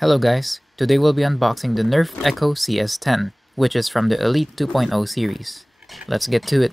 Hello guys, today we'll be unboxing the Nerf Echo CS10, which is from the Elite 2.0 series. Let's get to it.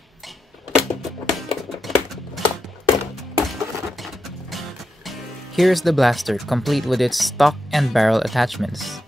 Here's the blaster, complete with its stock and barrel attachments.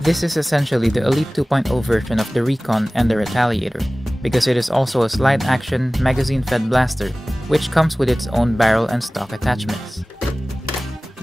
This is essentially the Elite 2.0 version of the Recon and the Retaliator, because it is also a slide action magazine-fed blaster, which comes with its own barrel and stock attachments.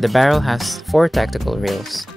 The barrel has 4 tactical rails,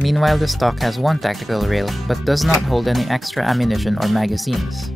Meanwhile, the stock has one tactical rail, but does not hold any extra ammunition or magazines.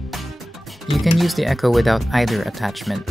You can use the Echo without either attachment.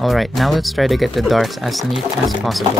Alright, now let's try to get the darts as neat as possible.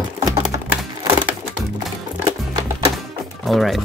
Alright.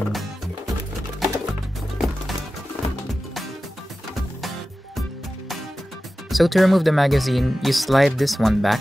So to remove the magazine, you slide this one back,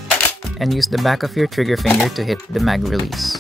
and use the back of your trigger finger to hit the mag release.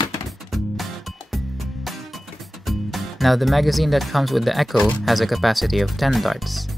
Now the magazine that comes with the Echo has a capacity of 10 darts.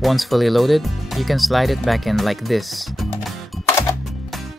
Once fully loaded, you can slide it back in like this.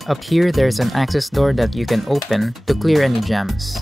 Up here, there's an access door that you can open to clear any jams.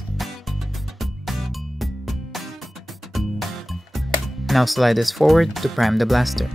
Now slide this forward to prime the blaster.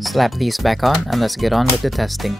Slap these back on and let's get on with the testing.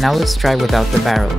Now let's try without the barrel.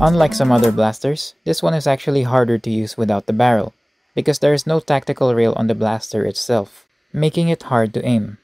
Unlike some other blasters, this one is actually harder to use without the barrel, because there is no tactical rail on the blaster itself, making it hard to aim.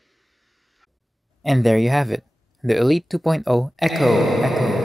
And there you have it, the Elite 2.0 Echo. Echo.